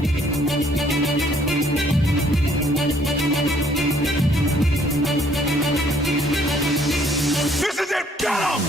This is it! Get him!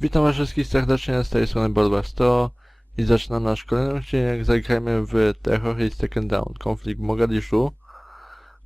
Witam was wszystkich serdecznie z tej strony Bolbar 100 i zaczynam nasz kolejny odcinek. Zagrajmy w Terrorist Second Down, konflikt Mogadiszu.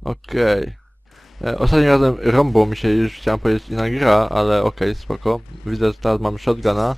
Okej. E, Ostatnim razem rąbło mi się już chciałem powiedzieć inna gra, ale okej, spoko. Widzę, że teraz mamy shotguna.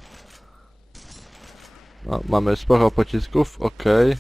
No, mamy sporo pocisków, okej.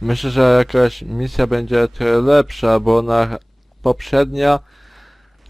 Myślę, że jakaś misja będzie trochę lepsza, bo na poprzednia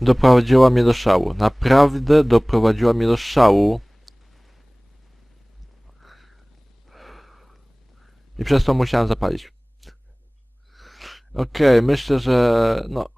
doprowadziła mnie do szału. Naprawdę doprowadziła mnie do szału. I przez to musiałem zapalić. Okej, myślę, że no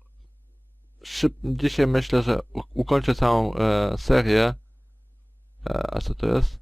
szyb... dzisiaj myślę, że ukończę całą e, serię. E, a co to jest?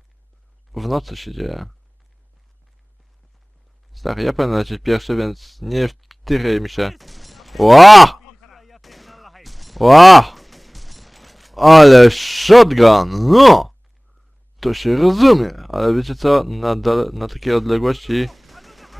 W nocy się dzieje. Stary, ja powinien lecieć pierwszy, więc nie wtyrej mi się. Ła! Ła! Ale shotgun, no! To się rozumie, ale wiecie co? Na, na takiej odległości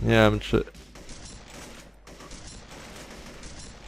nie wiem czy...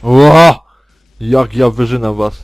Ła! Jak ja wyżynam was.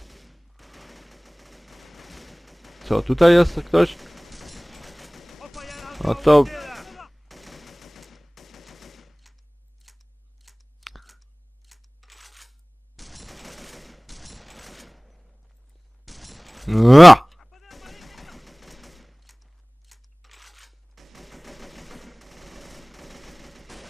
Co, tutaj jest ktoś? No to...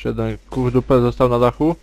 Ła! Siedem kurdupel został na dachu.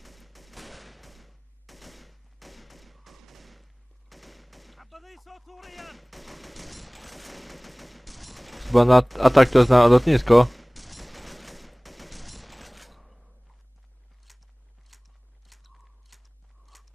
Chyba na atak to jest na lotnisko.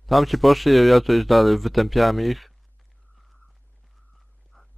Tam ci poszli, ja tu już dalej wytępiałem ich.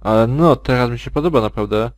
Ale no, teraz mi się podoba naprawdę.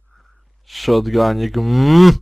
Shotgunik, mmm.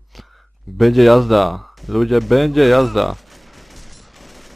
Będzie jazda. Ludzie, będzie jazda.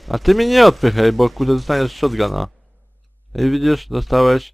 A ty mi nie odpychaj, bo kurde dostaniesz shotguna. I widzisz, dostałeś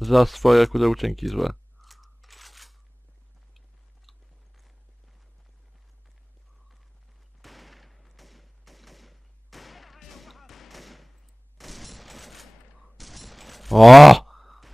za swoje kurde uczynki złe. O!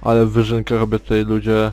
Ale wyżynkę robię tutaj ludzie.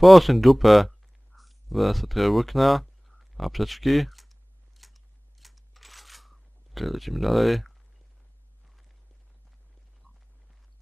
Posuń dupę. Zaraz sobie trochę łyknę. Apteczki. Okej, lecimy dalej.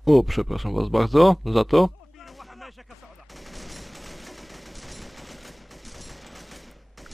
O, przepraszam was bardzo za to.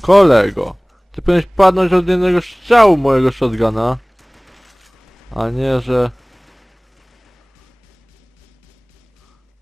Kolego, ty powinieneś padnąć od jednego strzału mojego shotguna. A nie, że...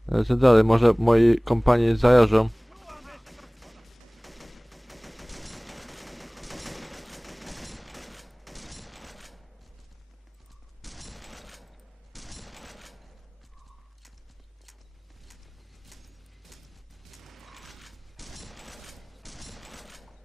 Lecę dalej, może moi kompanii zajarzą.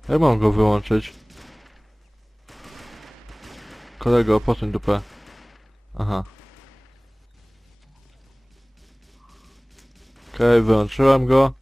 Jak mam go wyłączyć? Kolego, posuń dupę. Aha. Okej, wyłączyłem go.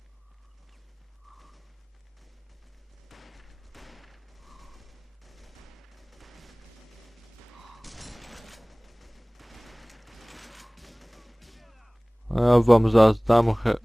Ja wam zaraz dam he...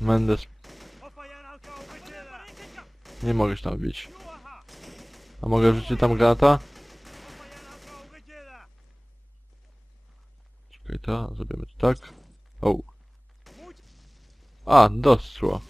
Mendes. Nie mogę się tam bić. A mogę rzucić tam granata? Czekaj to, zrobimy to tak. O. A, dostło.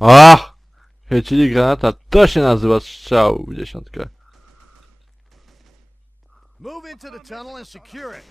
A! Chwycili granata, to się nazywa strzał w dziesiątkę. Move into the tunnel and secure it.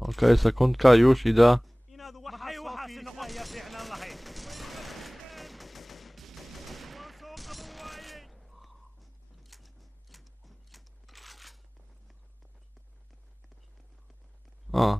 Okej, sekundka, już idę. O,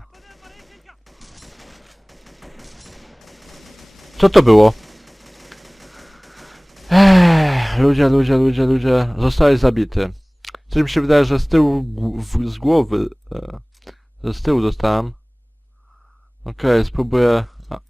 co to było? Eee, ludzie, ludzie, ludzie, ludzie, zostałeś zabity. Coś mi się wydaje, że z tyłu, w, z głowy, e, z tyłu dostałem. Okej, spróbuję, a,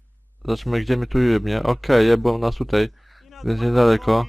zobaczmy gdzie mnie tu jebnie. Okej, jebą nas tutaj. Więc niedaleko.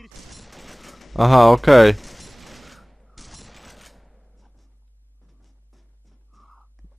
Aha, okej.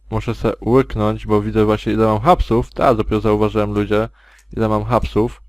Muszę se łyknąć, bo widzę właśnie ile mam hapsów. Teraz dopiero zauważyłem ludzie, ile mam hapsów.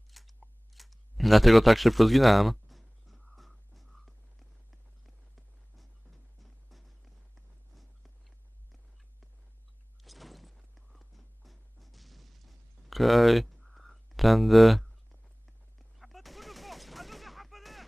Dlatego tak szybko zginąłem. Okej. Tędy. aduga xabadee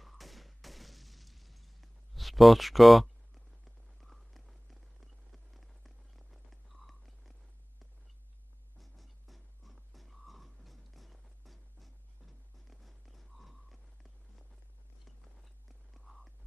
Spoczko.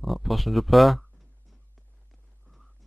O, poszli dupę.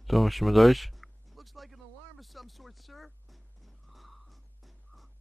Tu musimy dojść.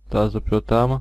Teraz dopiero tam.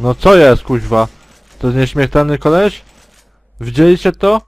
No co jest, kuźwa? To jest nieśmiertelny koleś? Widzieliście to?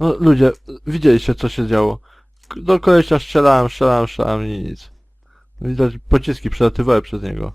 No ludzie, widzieliście co się działo. Do kolesia strzelałem, strzelałem, strzelałem i nic. Widać pociski przelatywały przez niego.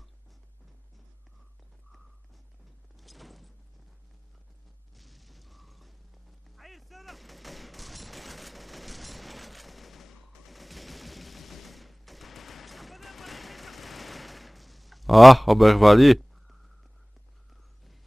A, oberwali.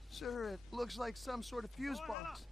Sir, it looks like some sort of fuse box.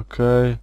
Okej.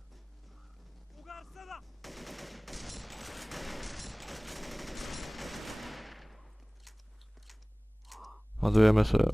Ładujemy sobie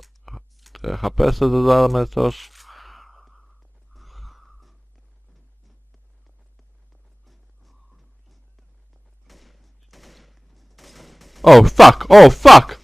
te HPS-y dodamy też. O, fuck! O, fuck!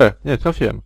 E, nie, trafiłem.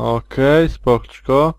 Okej, spoczko.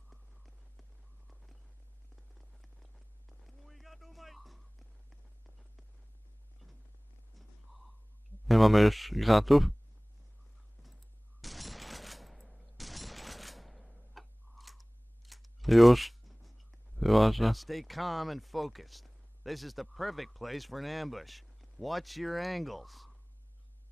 iga dhumay Nie mamy już granatów. Już. Wyłażę. Stay calm and focused. This is the perfect place for an ambush. Watch your angles.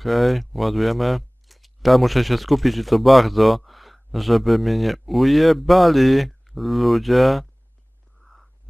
Okej, ładujemy. Teraz muszę się skupić i to bardzo, żeby mnie nie ujebali ludzie.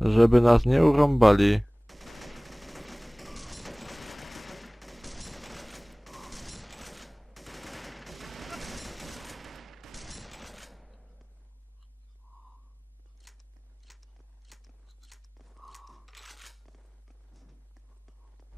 Żeby nas nie urąbali.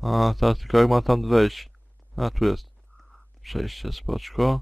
A, teraz tylko jak ma tam wejść. A, tu jest. Przejście, spoczko.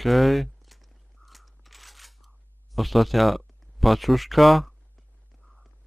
Okej. Ostatnia paczuszka.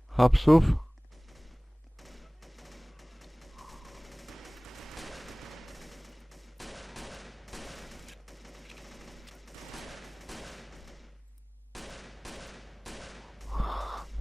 Hapsów.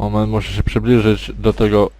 Moment, muszę się przybliżyć do tego.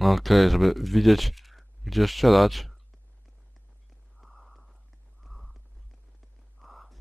Okej, żeby widzieć gdzie strzelać.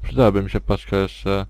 Przydałaby mi się paczka jeszcze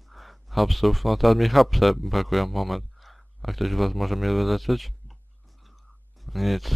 hapsów. No teraz mi hapse brakują, moment. A ktoś z was może mnie wyleczyć? Nic.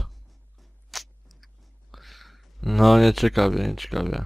No nieciekawie, nieciekawie.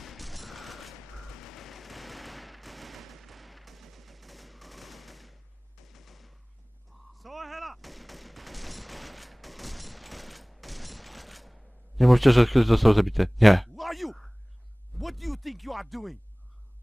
Nie mówcie, że ktoś został zabity. Nie. Who are you? What do you think you are doing?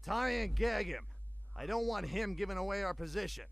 Tie and gag him. I don't want him giving away our position.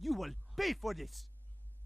You will pay for this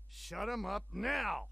Shut him up now.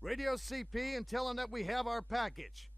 Radio CP and tell him that we have our package.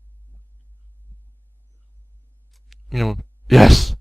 Nie mów. Yes!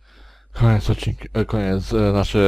Koniec odcinka, e, koniec e, naszej,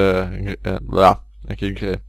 e, bla, jakiej gry.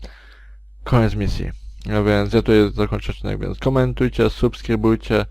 Koniec misji. No więc ja tutaj zakończę odcinek, więc komentujcie, subskrybujcie.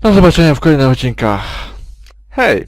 Do zobaczenia w kolejnych odcinkach. Hej!